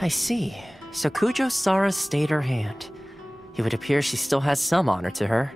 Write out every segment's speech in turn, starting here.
I see. So Kujo Sara stayed her hand. It would appear she still has some honor to her.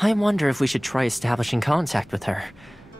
I wonder if we should try establishing contact with her.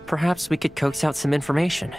Perhaps we could coax out some information.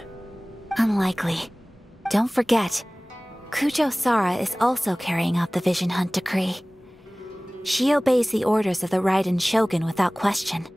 Unlikely. Don't forget, Kujo Sara is also carrying out the Vision Hunt decree. She obeys the orders of the Raiden Shogun without question.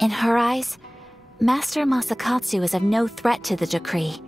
In her eyes, Master Masakatsu is of no threat to the decree.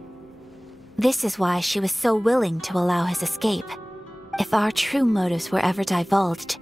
This is why she was so willing to allow his escape. If our true motives were ever divulged,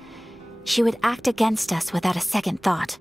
she would act against us without a second thought.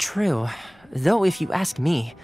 True. Though if you ask me,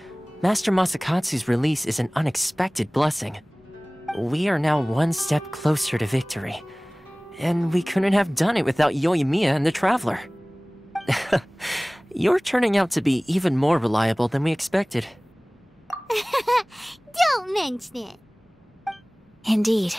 Master Masakatsu's release is an unexpected blessing. We are now one step closer to victory. And we couldn't have done it without Yoimiya and the Traveler. You're turning out to be even more reliable than we expected. Don't mention it. Indeed.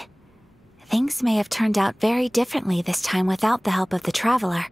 Things may have turned out very differently this time without the help of the Traveler.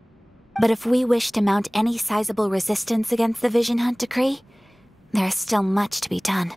But if we wish to mount any sizable resistance against the Vision Hunt decree, there is still much to be done.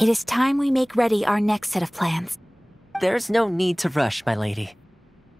It is time we make ready our next set of plans. There's no need to rush, my lady.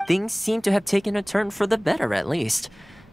Things seem to have taken a turn for the better, at least.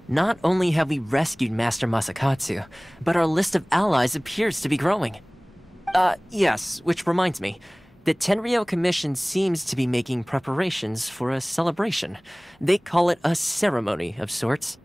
Not only have we rescued Master Masakatsu, but our list of allies appears to be growing. Uh, yes, which reminds me. The Tenryou Commission seems to be making preparations for a celebration. They call it a ceremony of sorts.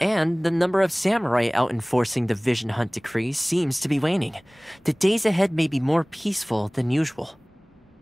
And the number of samurai out enforcing the Vision Hunt decree seems to be waning. The days ahead may be more peaceful than usual.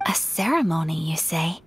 A ceremony, you say?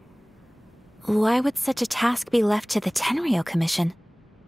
Why would such a task be left to the Tenryou Commission?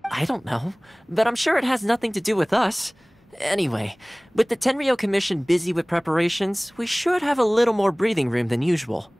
I don't know, but I'm sure it has nothing to do with us. Anyway, with the Tenryou Commission busy with preparations, we should have a little more breathing room than usual.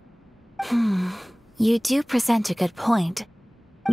Hmm. You do present a good point.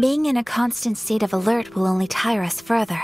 Being in a constant state of alert will only tire us further.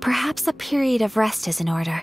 Perhaps a period of rest is in order.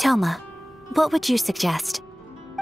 Thoma, what would you suggest?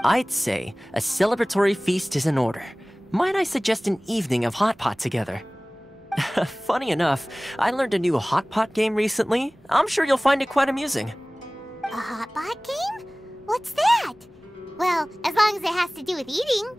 I'd say a celebratory feast is in order. Might I suggest an evening of hot pot together? Funny enough, I learned a new hot pot game recently. I'm sure you'll find it quite amusing. A hot pot game? What's that? Well, as long as it has to do with eating.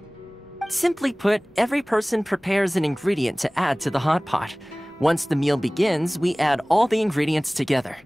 Simply put, every person prepares an ingredient to add to the hot pot. Once the meal begins, we add all the ingredients together.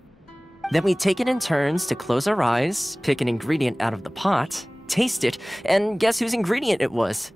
Then we take it in turns to close our eyes, pick an ingredient out of the pot, taste it, and guess whose ingredient it was.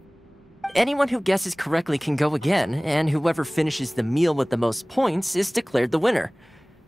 Anyone who guesses correctly can go again, and whoever finishes the meal with the most points is declared the winner.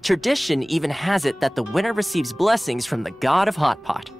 Tradition even has it that the winner receives blessings from the god of Hot Pot.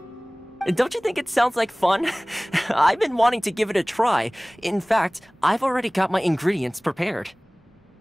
Don't you think it sounds like fun? I've been wanting to give it a try. In fact, I've already got my ingredients prepared.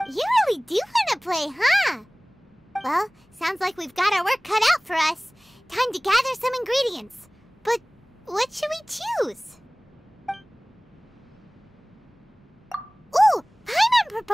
You really do want to play, huh? Well, sounds like we've got our work cut out for us. Time to gather some ingredients. But what should we choose? Ooh!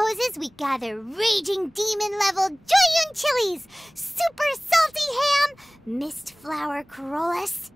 Proposes we gather raging demon level Jueyun chilies, super salty ham, mist flower corollas.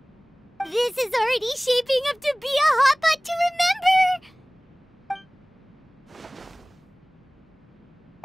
This is already shaping up to be a hot pot to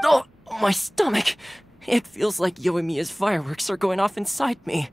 remember! Oh, my stomach! It feels like Yoimiya's fireworks are going off inside me.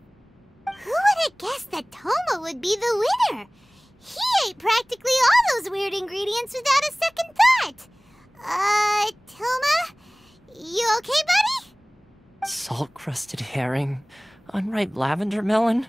Who would have guessed that Thoma would be the winner? He ate practically all those weird ingredients without a second thought. Uh, Thoma? You okay, buddy? Salt crusted herring, unripe lavender melon,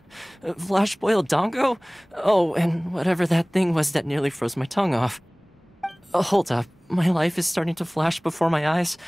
flash boiled dango. Oh, and whatever that thing was that nearly froze my tongue off. Uh, hold up, my life is starting to flash before my eyes.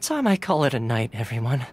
Time I call it a night, everyone.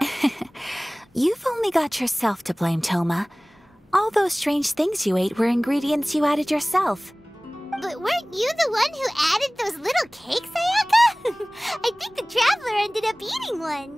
You've only got yourself to blame, Thoma. All those strange things you ate were ingredients you added yourself. But weren't you the one who added those little cakes, Ayaka? I think the Traveler ended up eating one.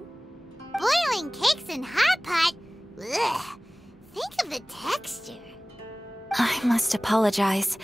Boiling cakes in hot pot? Ugh. Think of the texture. I must apologize.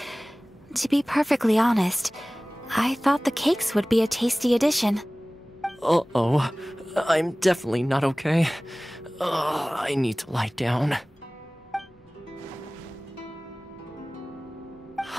To be perfectly honest, I thought the cakes would be a tasty addition. Uh-oh. I'm definitely not okay. Uh, I need to lie down.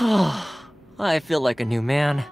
I feel like a new man.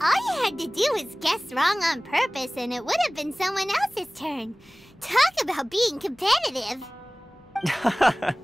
All you had to do was guess wrong on purpose and it would have been someone else's turn. Talk about being competitive.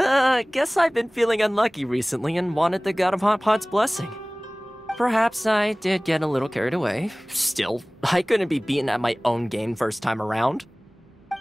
uh, guess I've been feeling unlucky recently and wanted the God of Hot Pot's blessing. Perhaps I did get a little carried away. Still, I couldn't be beaten at my own game first time around.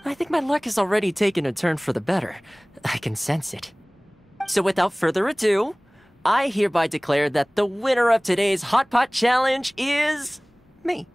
I think my luck has already taken a turn for the better. I can sense it. So without further ado, I hereby declare that the winner of today's Hot Pot Challenge is... me.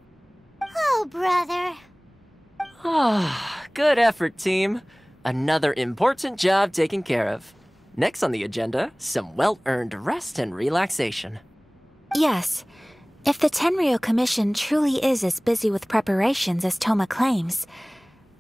Oh, brother. Ah, good effort, team. Another important job taken care of. Next on the agenda, some well-earned rest and relaxation. Yes. If the Tenryou Commission truly is as busy with preparations as Thoma claims,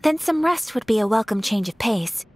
then some rest would be a welcome change of pace.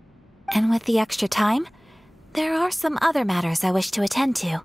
And with the extra time, there are some other matters I wish to attend to.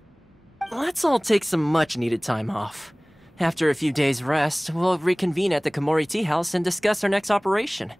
Let's all take some much-needed time off. After a few days' rest, we'll reconvene at the Komore Tea House and discuss our next operation.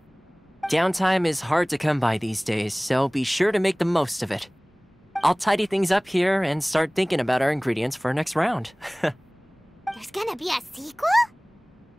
Downtime is hard to come by these days, so be sure to make the most of it. I'll tidy things up here and start thinking about our ingredients for our next round. There's gonna be a sequel?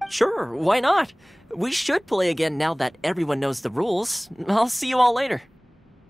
sure, why not? We should play again now that everyone knows the rules. I'll see you all later.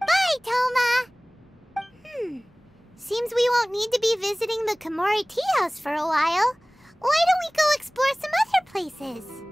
Bye, Thoma! Seems we won't need to be visiting the Komore Tea House for a while. Why don't we go explore some other places?